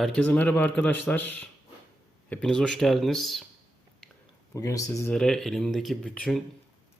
Herkese merhaba arkadaşlar. Hepiniz hoş geldiniz. Bugün sizlere elimdeki bütün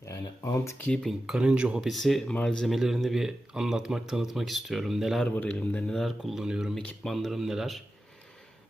yani ant keeping, karınca hobisi malzemelerini bir anlatmak, tanıtmak istiyorum. Neler var elimde, neler kullanıyorum, ekipmanlarım neler.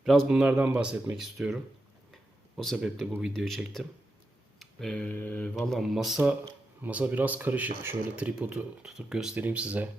Biraz bunlardan bahsetmek istiyorum. O sebeple bu videoyu çektim. Ee, Valla masa masa biraz karışık. Şöyle tripodu tutup göstereyim size.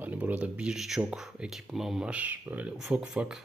Hani burada birçok ekipman var. Böyle ufak ufak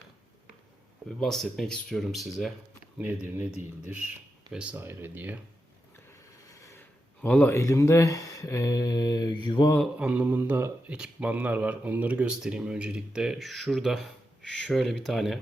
bahsetmek istiyorum size. Nedir, ne değildir vesaire diye. Valla elimde e, yuva anlamında ekipmanlar var. Onları göstereyim öncelikle. Şurada şöyle bir tane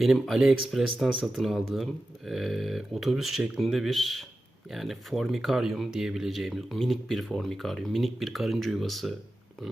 benim AliExpress'ten satın aldığım e, otobüs şeklinde bir yani formikaryum diyebileceğimiz minik bir formikaryum, minik bir karınca yuvası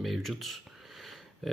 mevcut. E,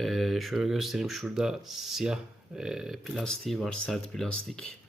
şöyle göstereyim. Şurada siyah e, plastiği var, sert plastik.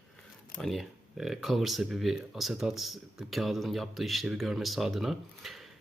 Hani e, cover sebebi asetat kağıdının yaptığı işlevi görmesi adına.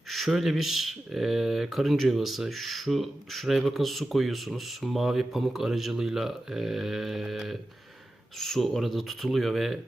Şöyle bir e, karınca yuvası. Şu şuraya bakın su koyuyorsunuz. Mavi pamuk aracılığıyla e, su orada tutuluyor ve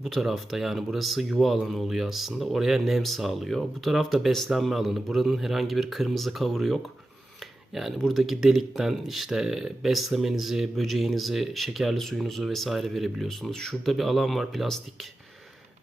bu tarafta yani burası yuva alanı oluyor aslında. Oraya nem sağlıyor. Bu tarafta beslenme alanı. Buranın herhangi bir kırmızı kavuru yok. Yani buradaki delikten işte beslemenizi, böceğinizi, şekerli suyunuzu vesaire verebiliyorsunuz. Şurada bir alan var plastik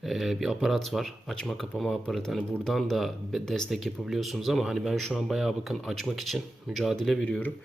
e, bir aparat var. Açma kapama aparatı. Hani buradan da destek yapabiliyorsunuz ama hani ben şu an bayağı bakın açmak için mücadele veriyorum.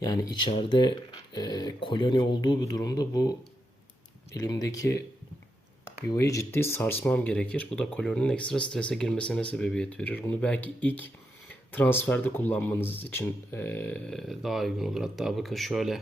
Yani içeride e, koloni olduğu bir durumda bu elimdeki yuvayı ciddi sarsmam gerekir. Bu da koloninin ekstra strese girmesine sebebiyet verir. Bunu belki ilk transferde kullanmanız için e, daha uygun olur. Hatta bakın şöyle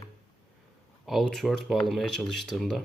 outward bağlamaya çalıştığımda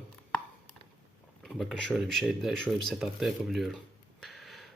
bakın şöyle bir şey de şöyle bir setupta yapabiliyorum.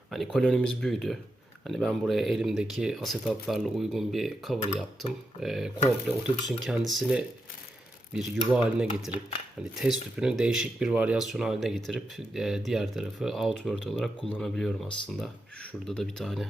Hani kolonimiz büyüdü. Hani ben buraya elimdeki asetatlarla uygun bir cover yaptım. E, komple otobüsün kendisini bir yuva haline getirip hani test tüpünün değişik bir varyasyon haline getirip e, diğer tarafı outward olarak kullanabiliyorum aslında. Şurada da bir tane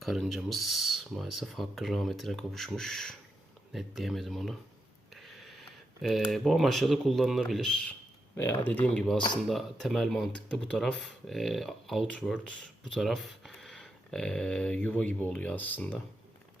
karıncamız maalesef hakkın rahmetine kavuşmuş. Netleyemedim onu. E, bu amaçla da kullanılabilir. Veya dediğim gibi aslında temel mantıkta bu taraf e, outward, bu taraf e, yuva gibi oluyor aslında.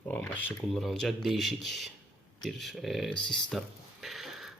O amaçla kullanılacak değişik bir e, sistem.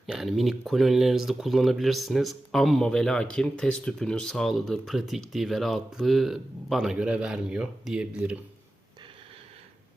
Yani minik kolonilerinizde kullanabilirsiniz ama ve lakin test tüpünün sağladığı pratikliği ve rahatlığı bana göre vermiyor diyebilirim.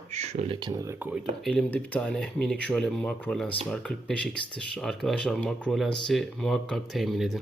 Şöyle kenara koydum. Elimde bir tane minik şöyle makro lens var. 45x'tir. Arkadaşlar makro lensi muhakkak temin edin.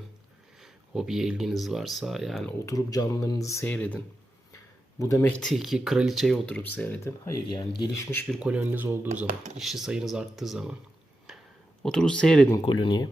Hobiye ilginiz varsa yani oturup canlılarınızı seyredin. Bu demek değil ki kraliçeye oturup seyredin. Hayır yani gelişmiş bir koloniniz olduğu zaman, işçi sayınız arttığı zaman oturup seyredin koloniyi.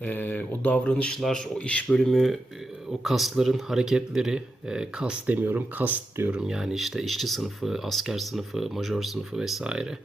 Ee, o davranışlar, o iş bölümü, e, o kasların hareketleri, e, kas demiyorum, kas diyorum yani işte işçi sınıfı, asker sınıfı, major sınıfı vesaire.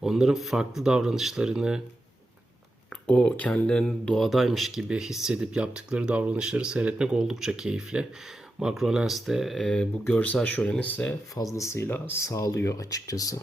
Onların farklı davranışlarını, o kendilerini doğadaymış gibi hissedip yaptıkları davranışları seyretmek oldukça keyifli. Makro lens de e, bu görsel şöleni ise fazlasıyla sağlıyor açıkçası.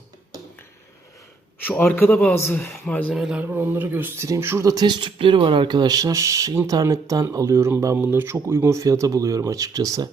Şu arkada bazı malzemeler var onları göstereyim. Şurada test tüpleri var arkadaşlar. İnternetten alıyorum ben bunları. Çok uygun fiyata buluyorum açıkçası.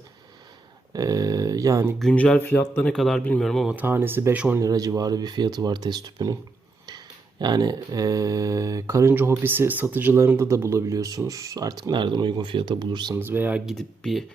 Ee, yani güncel fiyatla ne kadar bilmiyorum ama tanesi 5-10 lira civarı bir fiyatı var test tüpünün. Yani e, karınca hobisi satıcılarında da bulabiliyorsunuz. Artık nereden uygun fiyata bulursanız veya gidip bir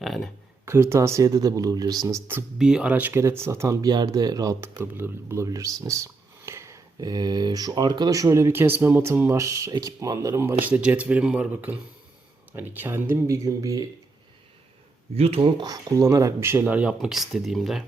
yani kırtasiyede de bulabilirsiniz. Tıbbi araç gereç satan bir yerde rahatlıkla bulabil- bulabilirsiniz. E, şu arkada şöyle bir kesme matım var. Ekipmanlarım var. işte cetvelim var bakın. Hani kendim bir gün bir Yutong kullanarak bir şeyler yapmak istediğimde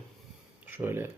şöyle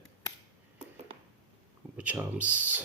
bıçağımız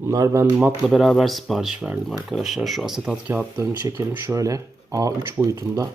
Bunlar ben matla beraber sipariş verdim arkadaşlar. Şu asetat kağıtlarını çekelim. Şöyle A3 boyutunda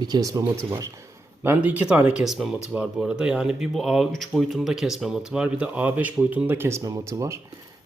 bir kesme matı var. Bende iki tane kesme matı var bu arada. Yani bir bu A3 boyutunda kesme matı var. Bir de A5 boyutunda kesme matı var.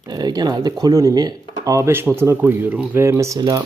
Ee, genelde kolonimi A5 matına koyuyorum. Ve mesela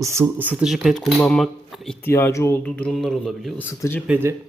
ısı, ısıtıcı ped kullanmak ihtiyacı olduğu durumlar olabiliyor. Isıtıcı pedi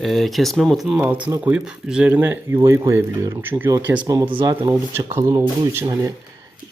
e, kesme matının altına koyup üzerine yuvayı koyabiliyorum. Çünkü o kesme matı zaten oldukça kalın olduğu için hani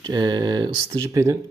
e, ısıtıcı pedin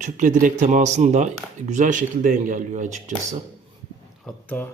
tüple direkt temasını da güzel şekilde engelliyor açıkçası. Hatta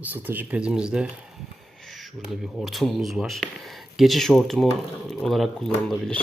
ısıtıcı pedimizde şurada bir hortumumuz var. Geçiş hortumu olarak kullanılabilir.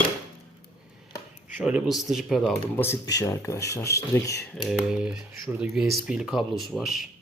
Şöyle bir ısıtıcı ped aldım. Basit bir şey arkadaşlar. Direkt e, şurada USB'li kablosu var.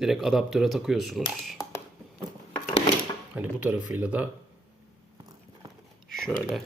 Direkt adaptöre takıyorsunuz. Hani bu tarafıyla da şöyle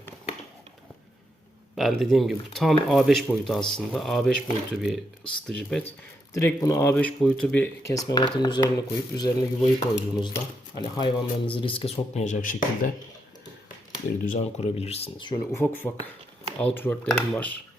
ben dediğim gibi tam A5 boyutu aslında. A5 boyutu bir ısıtıcı pet. Direkt bunu A5 boyutu bir kesme matının üzerine koyup üzerine yuvayı koyduğunuzda hani hayvanlarınızı riske sokmayacak şekilde bir düzen kurabilirsiniz. Şöyle ufak ufak outwardlerim var.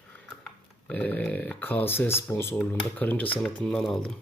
Ee, KS sponsorluğunda Karınca Sanatı'ndan aldım.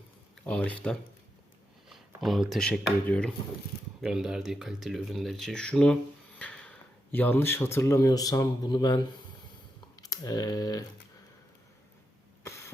Arif'ten. Ona teşekkür ediyorum. Gönderdiği kaliteli ürünler için. Şunu yanlış hatırlamıyorsam bunu ben eee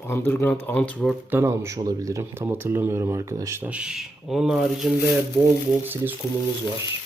Underground Antwerp'ten almış olabilirim. Tam hatırlamıyorum arkadaşlar. Onun haricinde bol bol silis kumumuz var.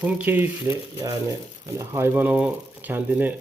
Kum keyifli. Yani hani hayvan o kendini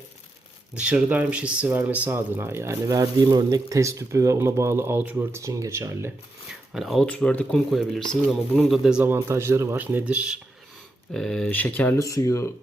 dışarıdaymış hissi vermesi adına. Yani verdiğim örnek test tüpü ve ona bağlı Outward için geçerli. Hani Outward'e kum koyabilirsiniz ama bunun da dezavantajları var. Nedir? Ee, şekerli suyu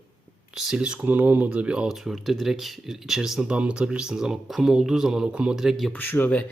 silis kumun olmadığı bir outward'de direkt içerisine damlatabilirsiniz ama kum olduğu zaman o kuma direkt yapışıyor ve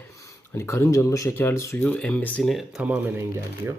hani karıncanın o şekerli suyu emmesini tamamen engelliyor.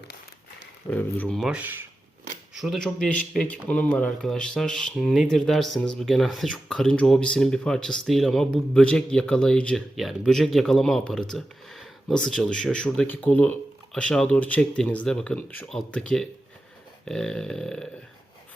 Öyle bir durum var. Şurada çok değişik bir ekipmanım var arkadaşlar. Nedir dersiniz bu genelde çok karınca hobisinin bir parçası değil ama bu böcek yakalayıcı yani böcek yakalama aparatı. Nasıl çalışıyor? Şuradaki kolu aşağı doğru çektiğinizde bakın şu alttaki eee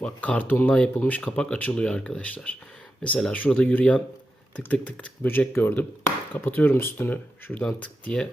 Bak kartondan yapılmış kapak açılıyor arkadaşlar. Mesela şurada yürüyen tık tık tık tık böcek gördüm. Kapatıyorum üstünü. Şuradan tık diye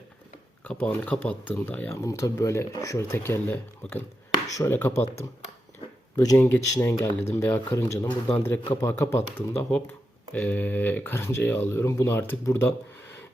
kapağını kapattığımda yani bunu tabi böyle şöyle tekerle bakın şöyle kapattım. Böceğin geçişini engelledim veya karıncanın. Buradan direkt kapağı kapattığımda hop ee, karıncayı alıyorum. Bunu artık buradan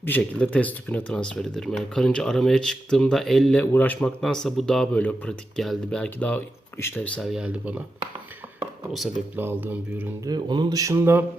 bir şekilde test tüpüne transfer ederim. Yani karınca aramaya çıktığımda elle uğraşmaktansa bu daha böyle pratik geldi. Belki daha işlevsel geldi bana. O sebeple aldığım bir üründü. Onun dışında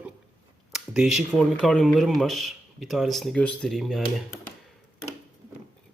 değişik formikaryumlarım var. Bir tanesini göstereyim yani.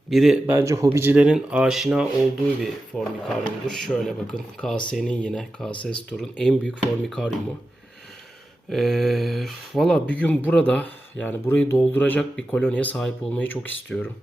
Biri bence hobicilerin aşina olduğu bir formikaryumdur. Şöyle bakın KS'nin yine KS Store'un en büyük formikaryumu. Ee, Valla bir gün burada yani burayı dolduracak bir koloniye sahip olmayı çok istiyorum.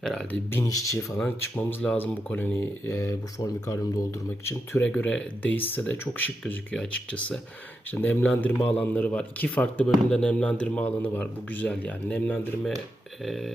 Herhalde bin işçi falan çıkmamız lazım bu koloniyi, e, bu formikaryum doldurmak için. Türe göre değişse de çok şık gözüküyor açıkçası. İşte nemlendirme alanları var. İki farklı bölümde nemlendirme alanı var. Bu güzel yani. Nemlendirme e,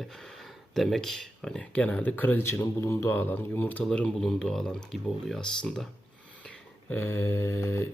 demek hani genelde kraliçenin bulunduğu alan, yumurtaların bulunduğu alan gibi oluyor aslında. E,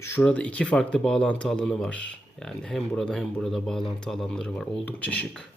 şurada iki farklı bağlantı alanı var. Yani hem burada hem burada bağlantı alanları var. Oldukça şık.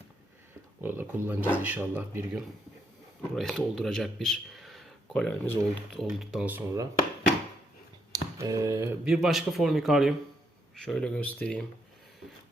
Onu da kullanacağız inşallah bir gün. Burayı dolduracak bir kolonimiz olduktan sonra. Ee, bir başka formikaryum. Şöyle göstereyim.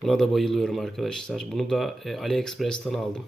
Buna da bayılıyorum arkadaşlar. Bunu da e, AliExpress'ten aldım.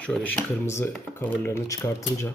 Şöyle şu kırmızı coverlarını çıkartınca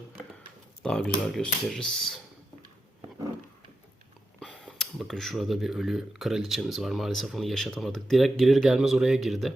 daha güzel gösteririz. Bakın şurada bir ölü kraliçemiz var. Maalesef onu yaşatamadık. Direkt girir gelmez oraya girdi.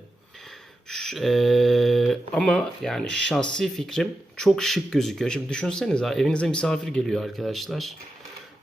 Ee, ama yani şahsi fikrim çok şık gözüküyor. Şimdi düşünsenize evinize misafir geliyor arkadaşlar.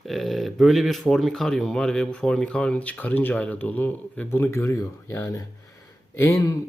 Ee, böyle bir formikaryum var ve bu formikaryum içi karıncayla dolu ve bunu görüyor. Yani en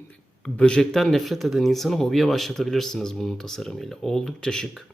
böcekten nefret eden insanı hobiye başlatabilirsiniz bunun tasarımıyla. Oldukça şık.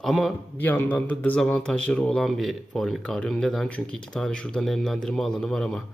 Ama bir yandan da dezavantajları olan bir formikaryum. Neden? Çünkü iki tane şurada nemlendirme alanı var ama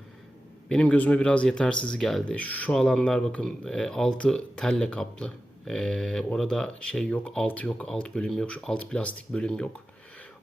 benim gözüme biraz yetersiz geldi. Şu alanlar bakın e, altı telle kaplı. E, orada şey yok, alt yok, alt bölüm yok, şu alt plastik bölüm yok.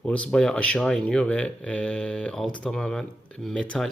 Orası bayağı aşağı iniyor ve e, altı tamamen metal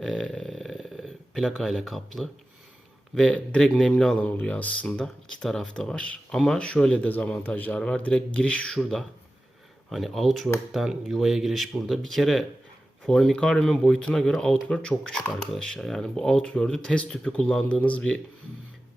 e, plakayla kaplı. Ve direkt nemli alan oluyor aslında. İki tarafta var. Ama şöyle dezavantajlar var. Direkt giriş şurada. Hani outward'den yuvaya giriş burada. Bir kere Formicarium'un boyutuna göre Outward çok küçük arkadaşlar. Yani bu Outward'u test tüpü kullandığınız bir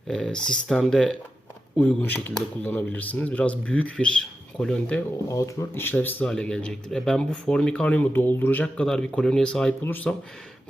e, sistemde uygun şekilde kullanabilirsiniz. Biraz büyük bir kolonide o outward işlevsiz hale gelecektir. E ben bu formikariumu dolduracak kadar bir koloniye sahip olursam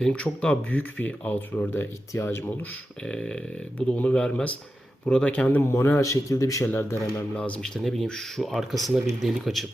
benim çok daha büyük bir outward'e ihtiyacım olur. E, bu da onu vermez. Burada kendim manuel şekilde bir şeyler denemem lazım. İşte ne bileyim şu arkasına bir delik açıp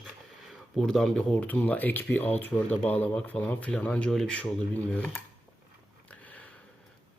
buradan bir hortumla ek bir outward'a bağlamak falan filan. Anca öyle bir şey olur bilmiyorum.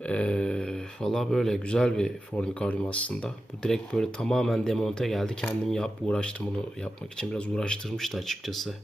Ee, valla böyle güzel bir formikarium aslında. Bu direkt böyle tamamen demonte geldi. Kendim yap, uğraştım bunu yapmak için. Biraz uğraştırmıştı açıkçası.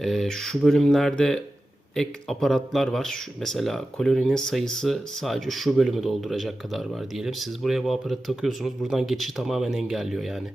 Ee, şu bölümlerde ek aparatlar var. Şu, mesela koloninin sayısı sadece şu bölümü dolduracak kadar var diyelim. Siz buraya bu aparatı takıyorsunuz. Buradan geçişi tamamen engelliyor yani.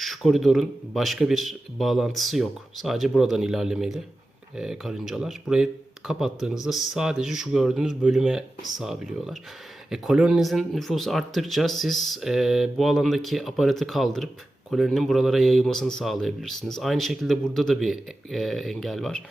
Şu koridorun başka bir bağlantısı yok. Sadece buradan ilerlemeli e, karıncalar. Burayı kapattığınızda sadece şu gördüğünüz bölüme sığabiliyorlar. E, koloninizin nüfusu arttıkça siz e, bu alandaki aparatı kaldırıp koloninin buralara yayılmasını sağlayabilirsiniz. Aynı şekilde burada da bir e, engel var.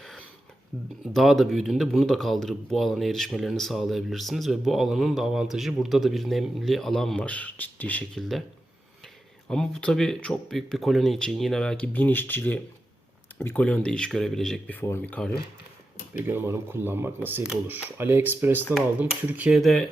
Daha da büyüdüğünde bunu da kaldırıp bu alana erişmelerini sağlayabilirsiniz ve bu alanın da avantajı burada da bir nemli alan var ciddi şekilde. Ama bu tabii çok büyük bir koloni için yine belki bin işçili bir kolonide iş görebilecek bir formikaryum. Bir gün umarım kullanmak nasip olur. AliExpress'ten aldım. Türkiye'de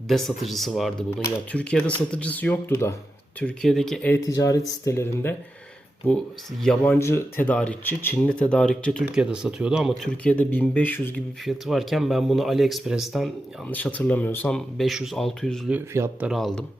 de satıcısı vardı bunun. Ya Türkiye'de satıcısı yoktu da. Türkiye'deki e-ticaret sitelerinde bu yabancı tedarikçi, Çinli tedarikçi Türkiye'de satıyordu ama Türkiye'de 1500 gibi fiyatı varken ben bunu AliExpress'ten yanlış hatırlamıyorsam 500-600'lü fiyatları aldım.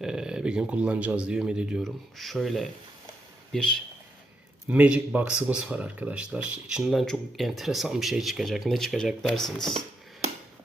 Ee, bir gün kullanacağız diye ümit ediyorum. Şöyle bir Magic Box'ımız var arkadaşlar. İçinden çok enteresan bir şey çıkacak. Ne çıkacak dersiniz.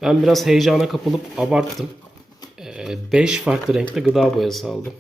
Ben biraz heyecana kapılıp abarttım. 5 ee, farklı renkte gıda boyası aldım.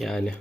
Yani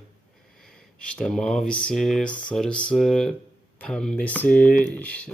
işte mavisi, sarısı, pembesi, işte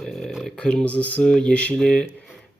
kırmızısı, yeşili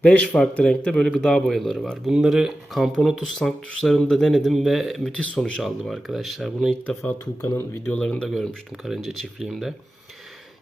5 farklı renkte böyle gıda boyaları var. Bunları Camponotus Sanctus'larında denedim ve müthiş sonuç aldım arkadaşlar. Bunu ilk defa Tuğkan'ın videolarında görmüştüm karınca çiftliğimde.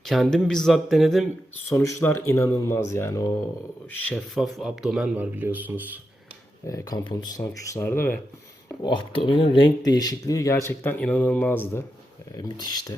Kendim bizzat denedim. Sonuçlar inanılmaz yani. O şeffaf abdomen var biliyorsunuz. E, Camponotus Sanctus'larda ve o abdomenin renk değişikliği gerçekten inanılmazdı. E, müthişti.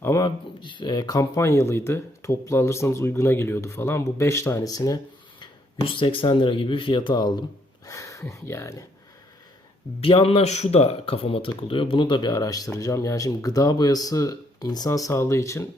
Ama e, kampanyalıydı. Toplu alırsanız uyguna geliyordu falan. Bu 5 tanesini 180 lira gibi fiyata aldım. yani. Bir yandan şu da kafama takılıyor. Bunu da bir araştıracağım. Yani şimdi gıda boyası insan sağlığı için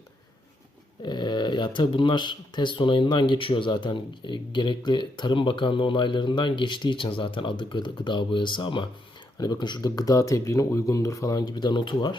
e, ya tabii bunlar test onayından geçiyor zaten. E, gerekli Tarım Bakanlığı onaylarından geçtiği için zaten adı gıda, gıda boyası ama hani bakın şurada gıda tebliğine uygundur falan gibi de notu var.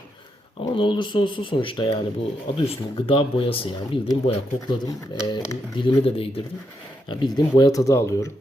Ama ne olursa olsun sonuçta yani bu adı üstünde gıda boyası yani bildiğim boya kokladım. E, dilimi de değdirdim. Yani bildiğim boya tadı alıyorum.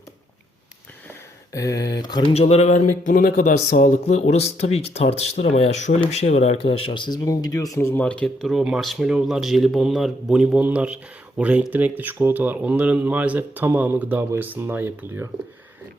Ee, karıncalara vermek bunu ne kadar sağlıklı orası tabii ki tartışılır ama ya şöyle bir şey var arkadaşlar. Siz bugün gidiyorsunuz marketlere o marshmallowlar, jelibonlar, bonibonlar, o renkli renkli çikolatalar onların maalesef tamamı gıda boyasından yapılıyor.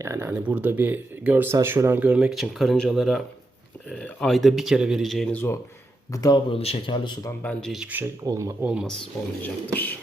Yani hani burada bir görsel şölen görmek için karıncalara e, ayda bir kere vereceğiniz o gıda boyalı şekerli sudan bence hiçbir şey olma, olmaz, olmayacaktır.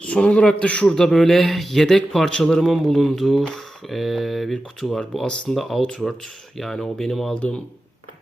Son olarak da şurada böyle yedek parçalarımın bulunduğu e, bir kutu var. Bu aslında Outward. Yani o benim aldığım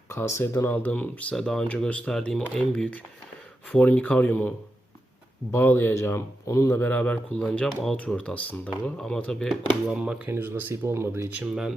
KS'den aldığım size daha önce gösterdiğim o en büyük Formicarium'u bağlayacağım. Onunla beraber kullanacağım Outward aslında bu. Ama tabi kullanmak henüz nasip olmadığı için ben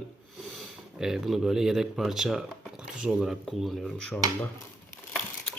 e, bunu böyle yedek parça kutusu olarak kullanıyorum şu anda.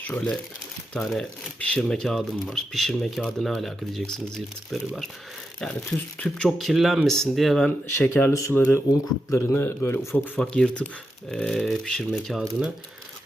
Şöyle bir tane pişirme kağıdım var. Pişirme kağıdı ne alaka diyeceksiniz yırtıkları var. Yani tüp, tüp çok kirlenmesin diye ben şekerli suları, un kurtlarını böyle ufak ufak yırtıp e, pişirme kağıdını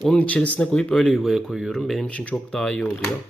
onun içerisine koyup öyle yuvaya koyuyorum. Benim için çok daha iyi oluyor.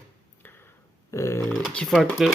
E, iki farklı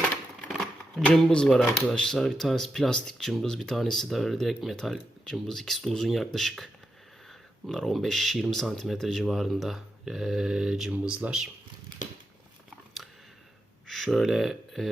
cımbız var arkadaşlar. Bir tanesi plastik cımbız, bir tanesi de öyle direkt metal cımbız. İkisi de uzun yaklaşık. Bunlar 15-20 santimetre civarında e, cımbızlar. Şöyle e,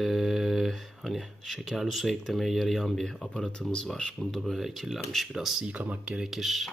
hani şekerli su eklemeye yarayan bir aparatımız var. Bunu da böyle kirlenmiş biraz yıkamak gerekir.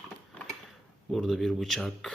Burada bir bıçak.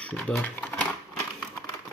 Şurada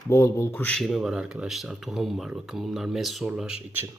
bol bol kuş yemi var arkadaşlar. Tohum var. Bakın bunlar messorlar için.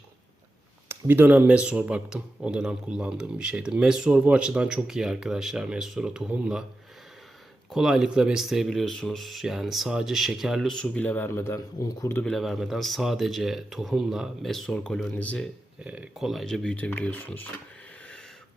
Bir dönem messor baktım. O dönem kullandığım bir şeydi. Messor bu açıdan çok iyi arkadaşlar. Messora tohumla kolaylıkla besleyebiliyorsunuz. Yani sadece şekerli su bile vermeden, un kurdu bile vermeden sadece tohumla Mestor koloninizi e, kolayca büyütebiliyorsunuz.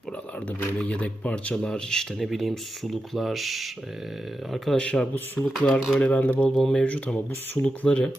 Buralarda böyle yedek parçalar, işte ne bileyim suluklar. Ee, arkadaşlar bu suluklar böyle bende bol bol mevcut ama bu sulukları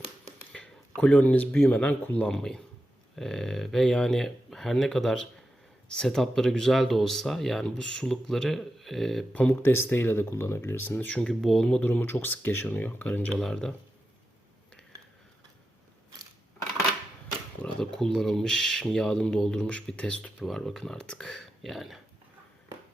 koloniniz büyümeden kullanmayın. Ee, ve yani her ne kadar setupları güzel de olsa yani bu sulukları e, pamuk desteğiyle de kullanabilirsiniz. Çünkü boğulma durumu çok sık yaşanıyor karıncalarda. Burada kullanılmış, yağını doldurmuş bir test tüpü var bakın artık. Yani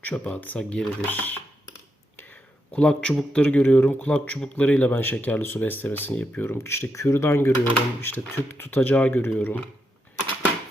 çöpe atsak geridir. Kulak çubukları görüyorum. Kulak çubuklarıyla ben şekerli su beslemesini yapıyorum. İşte kürdan görüyorum. İşte tüp tutacağı görüyorum.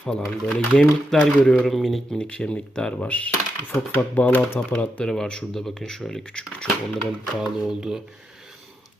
Falan böyle yemlikler görüyorum. Minik minik yemlikler var. Ufak ufak bağlantı aparatları var. Şurada bakın şöyle küçük küçük. Onların bağlı olduğu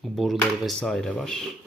boruları vesaire var.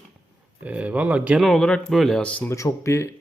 E, Valla genel olarak böyle aslında çok bir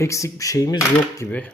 eksik bir şeyimiz yok gibi.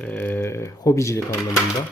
E, hobicilik anlamında.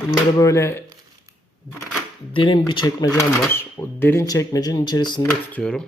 Bunları böyle derin bir çekmecem var. O derin çekmecenin içerisinde tutuyorum.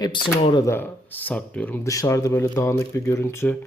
Hepsini orada saklıyorum. Dışarıda böyle dağınık bir görüntü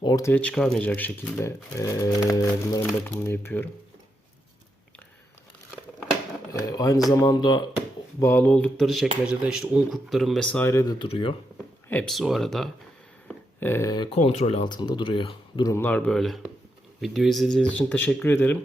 ortaya çıkarmayacak şekilde bunların bakımını yapıyorum. Aynı zamanda bağlı oldukları çekmecede işte un kurtların vesaire de duruyor. Hepsi orada kontrol altında duruyor. Durumlar böyle. Videoyu izlediğiniz için teşekkür ederim.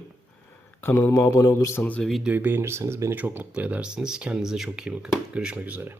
Kanalıma abone olursanız ve videoyu beğenirseniz beni çok mutlu edersiniz. Kendinize çok iyi bakın. Görüşmek üzere.